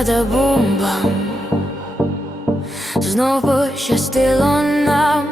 бада-бумба Знов пощастило нам,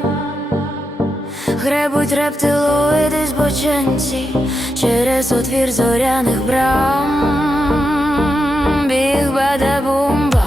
гребуть рептилоїди збоченці через отвір зоряних брам, біг бада-бумба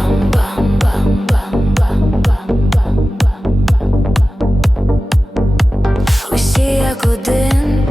Усі як один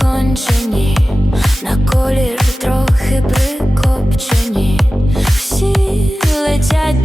кончені, на колір трохи прикопчені летять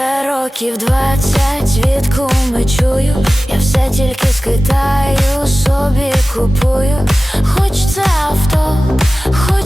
Вже років двадцять від куми чую, я все тільки з собі купую, хоч це авто, хоч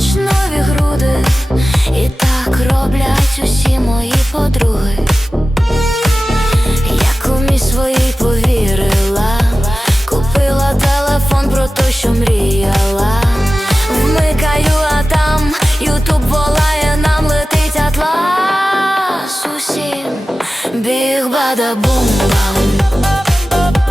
Біг бада бум бам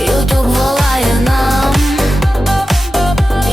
Ютуб волає нам,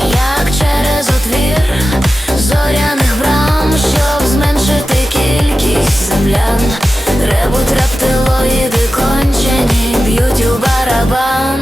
як через отвір зоряних брам, щоб зменшити кількість землян. Ребуть рептилоїди кончені, б'ють у барабан.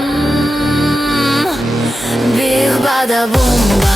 Біг бада бум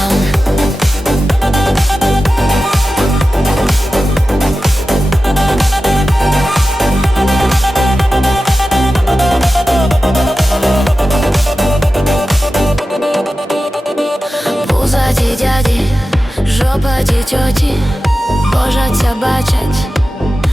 Пузаті жопа дітьоті, божаться бачать,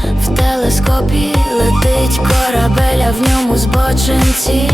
в телескопі летить корабель, а в ньому збочинці,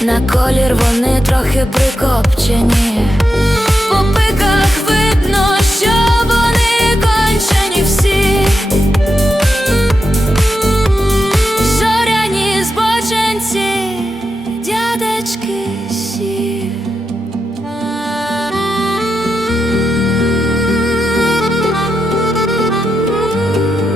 на колір вони трохи прикопчені.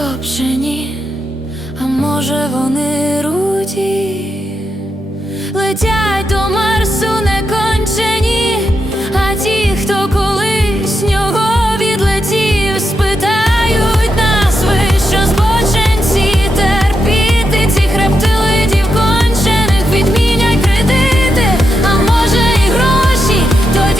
Не прикопчені, а може вони руді, летять до Марсу не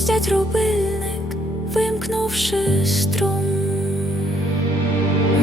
Опустять рубильник, вимкнувши струм.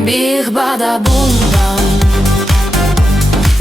Біг бадабум бам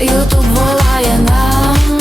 Ютуб волає нам,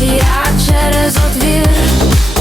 як через отвір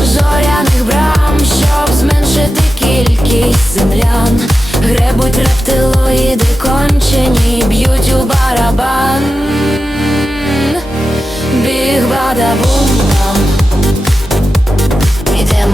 зоряних брам, щоб зменшити кількість землян. Гребуть рептилоїди кончені, б'ють у барабан. Біг бадабум бам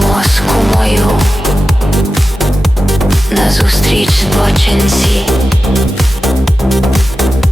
Ідемо з кумою назустріч збочинці.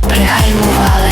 Пригальмували,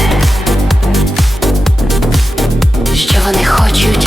що вони хочуть.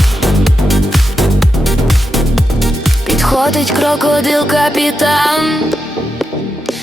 Підходить крокодил капітан.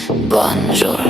Бонжур.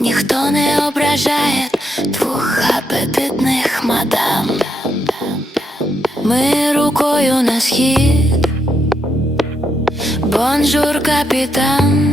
Ніхто не ображає двох апетитних мадам. Ми рукою на схід, бонжур капітан.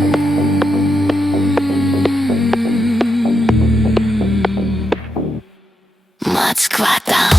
там.